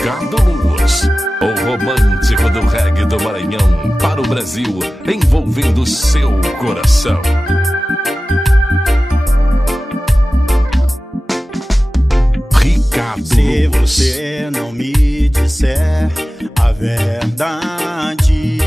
Ricardo Luz, o romântico do reggae do Maranhão para o Brasil, envolvendo seu coração. Ricardo Se Luz. você não me disser a verdade,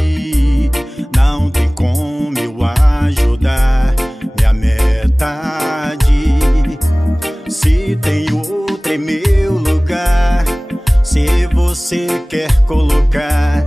não tem como eu ajudar minha metade. Se tem você quer colocar,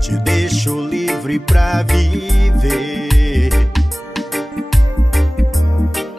te deixo livre pra viver.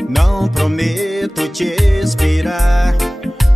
Não prometo te esperar,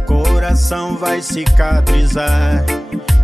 coração vai cicatrizar.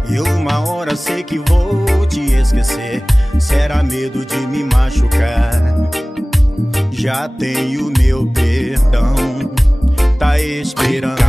E uma hora sei que vou te esquecer. Será medo de me machucar. Já tenho meu perdão, tá esperando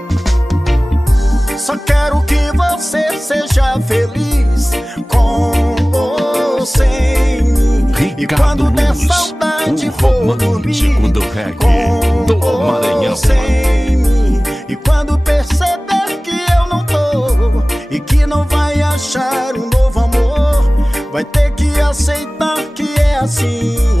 só quero que você seja feliz com ou sem mim. E quando der Luz, saudade o for dormir, do reggae com do ou Maranhão. sem mim. E quando perceber que eu não tô e que não vai achar um novo amor, vai ter que aceitar que é assim,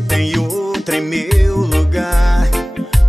Se tem outra em meu lugar,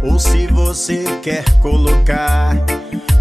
ou se você quer colocar,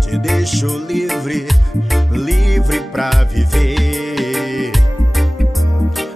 te deixo livre, livre pra viver.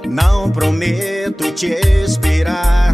Não prometo te esperar,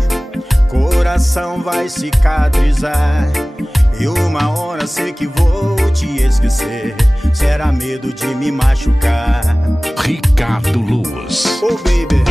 coração vai cicatrizar. E uma hora sei que vou te esquecer. Será medo de me machucar. Ricardo Luz. Oh baby,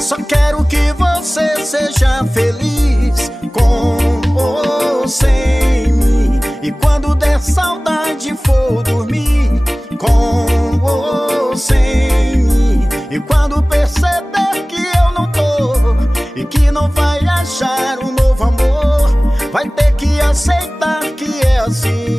só quero que você seja feliz com ou sem mim. E quando der saudade for dormir com ou sem mim. E quando perceber que eu não tô e que não vai achar um novo amor, vai ter que aceitar que é assim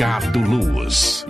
Ricardo Luz.